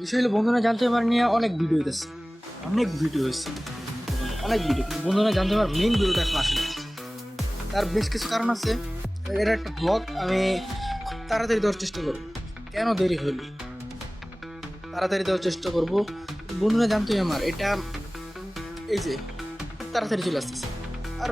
বিষয় হলো বন্ধুরা জানতে আমার নিয়ে অনেক ভিডিও হইতেছে। অনেক ভিডিও হয়েছে অনেক ভিডিও কিন্তু বন্ধুরা জানতে আমার মেইন ভিডিওটা এখন আসেনি তার বেশ কিছু কারণ আছে। এর একটা ব্লগ আমি খুব তাড়াতাড়ি দেওয়ার চেষ্টা করব। কেন দেরি হইল? তাড়াতাড়ি দেওয়ার চেষ্টা করব। বন্ধুরা জানতোই আমার, এটা এই যে তাড়াতাড়ি চলে আসতেছে। আর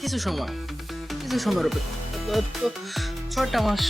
কিছু সময়, কিছু সময়ের উপরে তো, ছয়টা মাস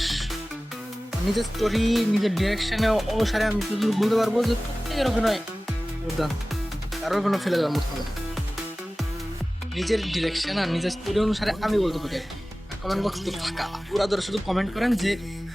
নিজের স্টোরি নিজের ডিরেকশনে অনুসারে আমি শুধু বলতে পারব যে প্রত্যেকের অভিনয় দুর্দান্ত কারোর কোনো ফেলে দেওয়ার মতো হবে নিজের ডিরেকশন আর নিজের স্টোরি অনুসারে আমি বলতে পারি কমেন্ট বক্স তো ফাঁকা। পুরা ধরে শুধু কমেন্ট করেন যে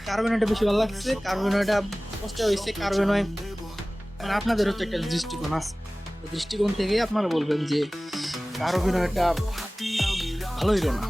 কার অভিনয়টা বেশি ভালো লাগছে, কার অভিনয়টা কষ্ট হয়েছে, কার অভিনয় মানে আপনাদের হচ্ছে একটা দৃষ্টিকোণ আছে। দৃষ্টিকোণ থেকে আপনারা বলবেন যে কার অভিনয়টা ভালো হইল না।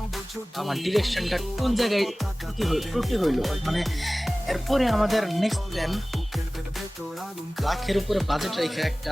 আমার ডিরেকশনটা কোন জায়গায় ত্রুটি হইল? মানে এরপরে আমাদের নেক্সট প্ল্যান লাখের উপরে বাজেট রেখে একটা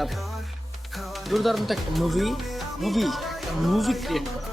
দুর্দান্ত একটা মুভি মুভি একটা মুভি ক্রিয়েট করা।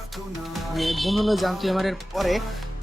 মানে বন্ধুরা জানতো আমার পরে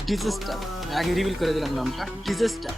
ডিজাস্টার আগে রিভিল করে দিলাম নামটা ডিজাস্টার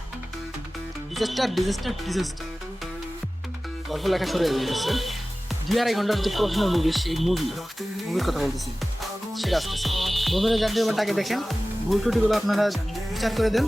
ডিজাস্টার ডিজাস্টার ডিজাস্টার গল্প লেখা সরে গেছে। দুই আড়াই ঘণ্টার যে প্রফেশনাল মুভি সেই মুভি মুভির কথা বলতেছি, সেটা আসতেছে। বন্ধুরা, জানতে ব্যাপারটাকে দেখেন। ভুল ত্রুটিগুলো আপনারা বিচার করে দেন।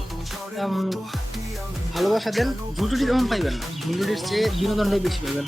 ভালোবাসা দেন। ভুল ত্রুটি তেমন পাইবেন না। ভুল ত্রুটির চেয়ে বিনোদনটাই বেশি পাইবেন।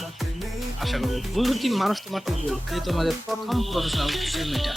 আশা করব ভুল ত্রুটি মানুষ তো মাত্র ভুল। যেহেতু আমাদের প্রথম প্রফেশনাল সিনেমাটা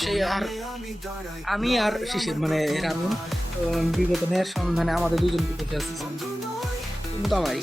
সেই আর আমি আর শিশির মানে রামুন বিগত ন্যায়ের সন্ধানে আমাদের আসতেছি। কিন্তু আমারই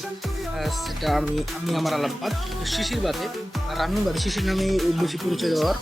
সেটা আমি আমি আমার আলাপবাদ শিশির বাদে, আর আমি বাদে শিশির নামে বেশি পরিচয় দেওয়ার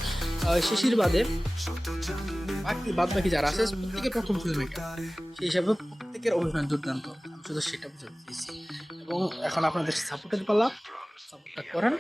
শিশির বাদে বাকি বাদ বাকি যারা আছে, প্রত্যেকের প্রথম ফিল্ম এটা। সেই হিসাবে প্রত্যেকের অভিনয় দুর্দান্ত। আমি শুধু সেটা বুঝাতে চেয়েছি এবং এখন আপনাদের সাপোর্টের পালা। সাপোর্টটা করেন।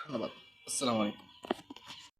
ধন্যবাদ। আসসালামু আলাইকুম।